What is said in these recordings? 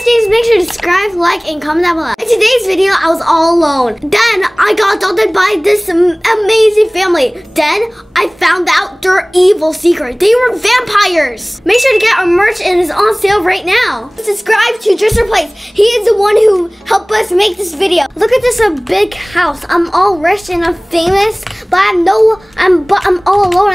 besties, make sure to subscribe, like, and comment down below. In today's video, I was all alone. Then, I got adopted by this amazing family. Then, I found out their evil secret. They were vampires. Make sure to get our merch and it's on sale right now. Subscribe to Dresser Plays. He is the one who helped us make this video. Look at this a big house. I'm all rich and I'm famous, but I have no, I'm, but I'm all alone I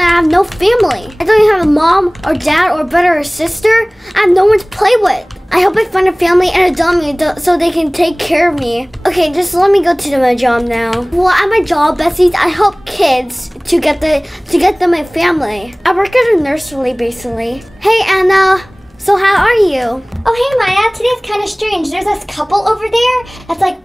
have no family. I don't even have a mom or dad or brother or sister. I have no one to play with. I hope I find a family and adopt me so they can take care of me. Okay, just let me go to my job now. Well, at my job, besties, I help kids to get the to get them a family. I work at a nursery basically. Hey Anna, so how are you? Oh, hey Maya, today's kind of strange. There's this couple over there that's like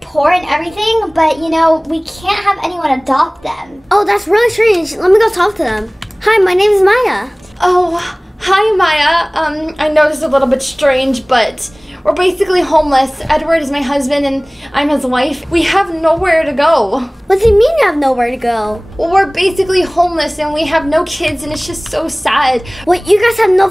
poor and everything, but you know, we can't have anyone adopt them. Oh, that's really strange. Let me go talk to them. Hi, my name is Maya. Oh, hi Maya. Um, I know this is a little bit strange, but we're basically homeless. Edward is my husband and I'm his wife. We have nowhere to go. What do you mean you have nowhere to go? Well, we're basically homeless and we have no kids and it's just so sad. What, you guys have no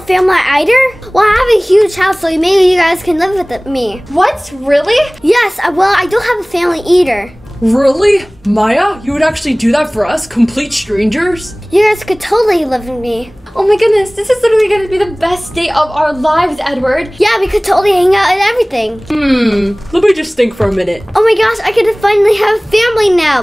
family either? Well, I have a huge house, so maybe you guys can live with me. What? Really? Yes, I- well, I don't have a family either. Really? Maya? You would actually do that for us? Complete strangers? You guys could totally live with me. Oh my goodness, this is literally gonna be the best day of our lives, Edward. Yeah, we could totally hang out and everything. Hmm. Let me just think for a minute. Oh my gosh, I could finally have family now,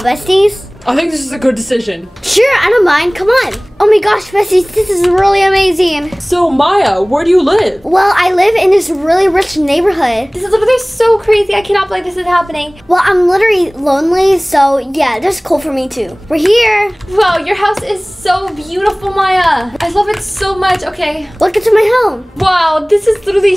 besties. I think this is a good decision. Sure, I don't mind. Come on. Oh my gosh, besties, this is really amazing. So, Maya, where do you live? Well, I live in this really rich neighborhood. This is literally so crazy. I cannot believe this is happening. Well, I'm literally lonely, so yeah, that's cool for me too. We're here. Wow, your house is so beautiful, Maya. I love it so much. Okay. Welcome to my home. Wow, this is literally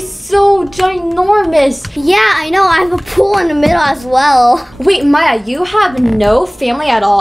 so ginormous. Yeah, I know. I have a pool in the middle as well. Wait, Maya, you have no family at all?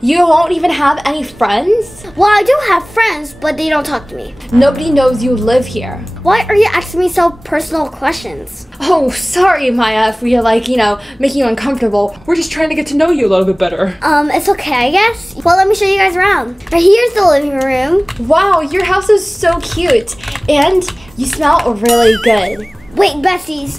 You won't even have any friends? Well, I do have friends, but they don't talk to me. Nobody knows you live here. Why are you asking me so personal questions? Oh, sorry, Maya, if we are like, you know, making you uncomfortable. We're just trying to get to know you a little bit better. Um, it's okay, I guess. Well, let me show you guys around. Right here's the living room. Wow, your house is so cute. And you smell really good. Wait, besties,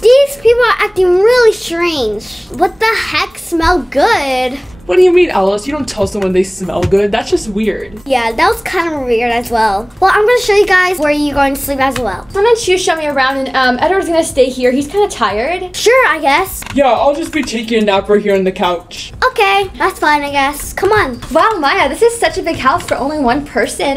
these people are acting really strange. What the heck smell good? What do you mean, Alice? You don't tell someone they smell good. That's just weird. Yeah, that was kind of weird as well. Well, I'm gonna show you guys where you're going to sleep as well. Why don't you show me around and um, Edward's gonna stay here. He's kind of tired. Sure, I guess. Yeah, I'll just be taking a nap right here on the couch. Okay, that's fine, I guess. Come on. Wow, Maya, this is such a big house for only one person.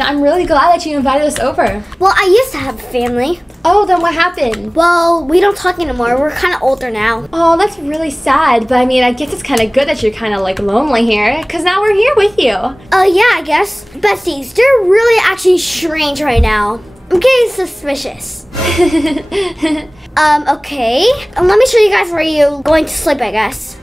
I'm really glad that you invited us over. Well, I used to have a family. Oh, then what happened? Well, we don't talk anymore. We're kind of older now. Oh, that's really sad. But I mean, I guess it's kind of good that you're kind of like lonely here, because now we're here with you. Uh, yeah, I guess. Besties, they're really actually strange right now. I'm getting suspicious. um, okay. Um, let me show you guys where you're going to sleep, I guess.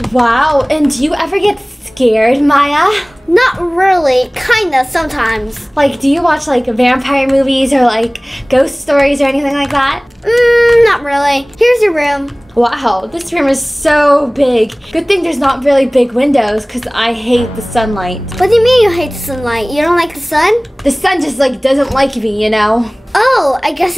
Wow, and do you ever get scared, Maya? Not really. Kinda, sometimes. Like, do you watch like vampire movies or like ghost stories or anything like that? Mmm, not really. Here's your room. Wow, this room is so big. Good thing there's not really big windows because I hate the sunlight. What do you mean you hate the sunlight? You don't like the sun? The sun just like doesn't like me, you know? Oh, I guess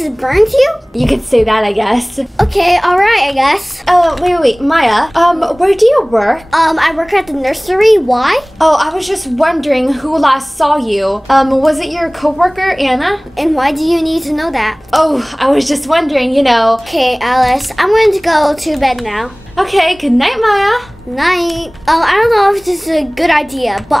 it burns you? You could say that, I guess. Okay, alright, I guess. Oh, wait, wait, wait, Maya, um, where do you work? Um, I work at the nursery. Why? Oh, I was just wondering who last saw you. Um, was it your coworker, Anna? And why do you need to know that? Oh, I was just wondering, you know. Okay, Alice, I'm going to go to bed now. Okay, good night, Maya. Night. Um, I don't know if this is a good idea, but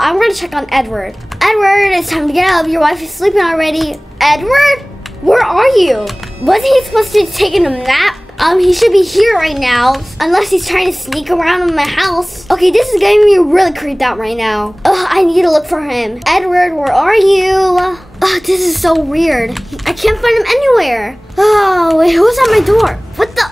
I'm gonna check on Edward. Edward, it's time to get up. Your wife is sleeping already. Edward? Where are you? Wasn't he supposed to be taking a nap? Um, he should be here right now, unless he's trying to sneak around in my house. Okay, this is getting me really creeped out right now. Ugh, I need to look for him. Edward, where are you? Ugh, this is so weird. I can't find him anywhere. Oh, wait, who's at my door? What the?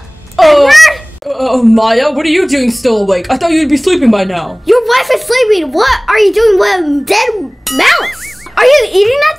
Uh, Edward? Uh, Maya, what are you doing still awake? I thought you'd be sleeping by now. Your wife is sleeping. What are you doing with a dead mouse? Are you eating that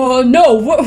Uh, no. What,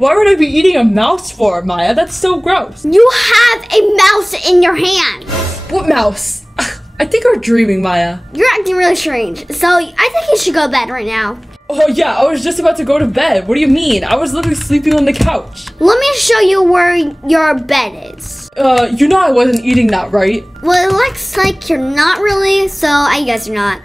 why would I be eating a mouse for, Maya? That's so gross. You have a mouse in your hand. What mouse? I think you're dreaming, Maya. You're acting really strange. So I think you should go to bed right now. Oh, yeah, I was just about to go to bed. What do you mean? I was literally sleeping on the couch. Let me show you where your bed is. Uh, you know I wasn't eating that, right? Well, it looks like you're not really, so I guess you're not.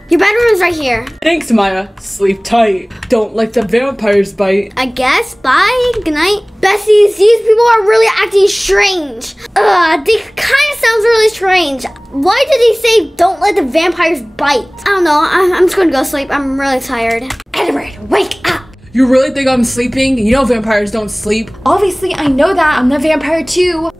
Your bedroom's right here. Thanks, Maya. Sleep tight. Don't let the vampires bite. I guess. Bye. Good night. Besties, these people are really acting strange. Ugh, they kind of sounds really strange. Why did they say don't let the vampires bite? I don't know. I- I'm just gonna go sleep. I'm really tired. Edward, wake up. You really think I'm sleeping? You know vampires don't sleep. Obviously, I know that. I'm the vampire too.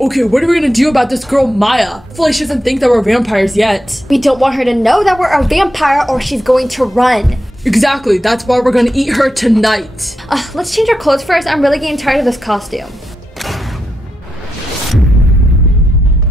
Okay, what are we gonna do about this girl Maya? I feel like she doesn't think that we're vampires yet. We don't want her to know that we're a vampire or she's going to run. Exactly, that's why we're gonna eat her tonight. Uh, let's change our clothes first. I'm really getting tired of this costume.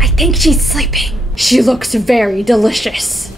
I think she's sleeping. She looks very delicious.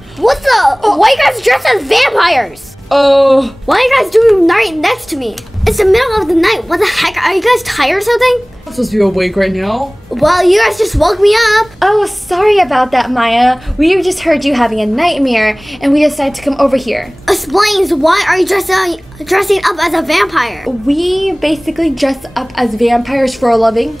What the? Why are you guys dressed as vampires? Oh, Why are you guys doing right next to me? It's the middle of the night. What the heck? Are you guys tired or something? I'm supposed to be awake right now. Well, you guys just woke me up. Oh, sorry about that, Maya. We just heard you having a nightmare and we decided to come over here. Explains why are you dressing dressing up as a vampire? We basically dress up as vampires for a living.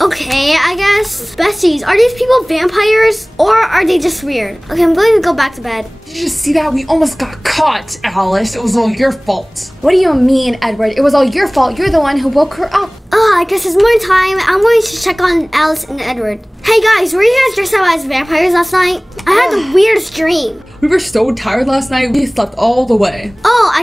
Okay, I guess. Besties, are these people vampires or are they just weird? Okay, I'm going to go back to bed. Did you just see that? We almost got caught, Alice. It was all your fault. What do you mean, Edward? It was all your fault. You're the one who woke her up. Oh, I guess it's more time. I'm going to check on Alice and Edward. Hey guys, were you guys dressed up as vampires last night? I had the ah. weirdest dream. We were so tired last night, we slept all the way. Oh, I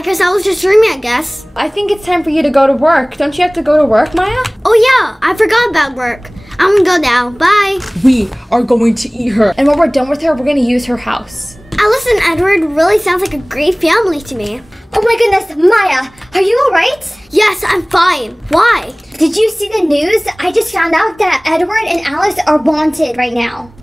guess I was just dreaming, I guess. I think it's time for you to go to work. Don't you have to go to work, Maya? Oh yeah, I forgot about work. I'm gonna go now. Bye. We are going to eat her. And when we're done with her, we're gonna use her house. Alice and Edward really sounds like a great family to me. Oh my goodness, Maya, are you alright? Yes, I'm fine. Why? Did you see the news? I just found out that Edward and Alice are wanted right now.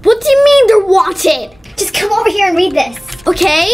What do you mean they're wanted? Just come over here and read this. Okay?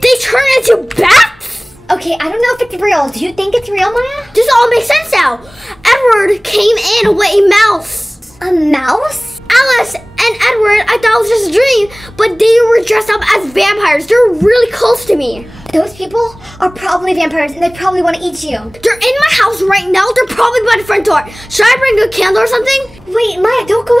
They turn into bats? Okay, I don't know if it's real. Do you think it's real, Maya? This all makes sense now. Edward came in with a mouse. A mouse? Alice and Edward, I thought it was just a dream, but they were dressed up as vampires. They're really close to me. Those people are probably vampires and they probably want to eat you. They're in my house right now. They're probably by the front door. Should I bring a candle or something? Wait, Maya, don't go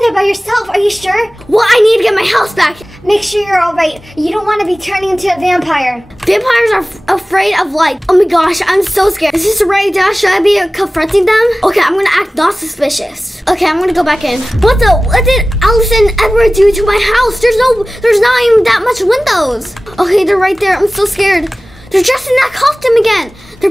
there by yourself. Are you sure? Well, I need to get my house back. Make sure you're alright. You don't want to be turning into a vampire. Vampires are f- afraid of light. Oh my gosh, I'm so scared. Is this right idea? Should I be confronting them? Okay, I'm gonna act not suspicious. Okay, I'm gonna go back in. What the? What did Alice and Edward do to my house? There's no, there's not even that much windows. Okay, they're right there. I'm so scared. They're dressed in that costume again. They're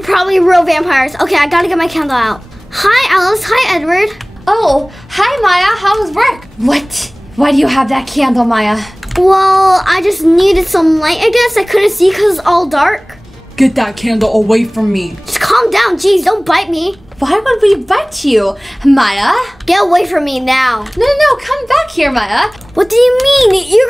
probably real vampires. Okay, I gotta get my candle out. Hi, Alice. Hi, Edward. Oh, hi, Maya. How was work? What? Why do you have that candle, Maya? Well, I just needed some light, I guess. I couldn't see because it's all dark. Get that candle away from me. Just calm down. Jeez, don't bite me. Why would we bite you, Maya? Get away from me now. No, no, no. Come back here, Maya. What do you mean? You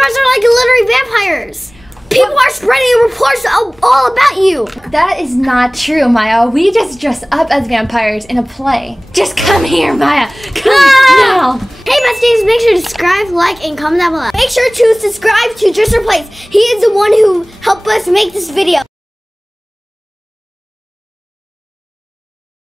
guys are like literally vampires. People are spreading reports all, about you. That is not true, Maya. We just dress up as vampires in a play. Just come here, Maya. Come Ah! now. Hey, besties, make sure to subscribe, like, and comment down below. Make sure to subscribe to Dresser Plays. He is the one who helped us make this video.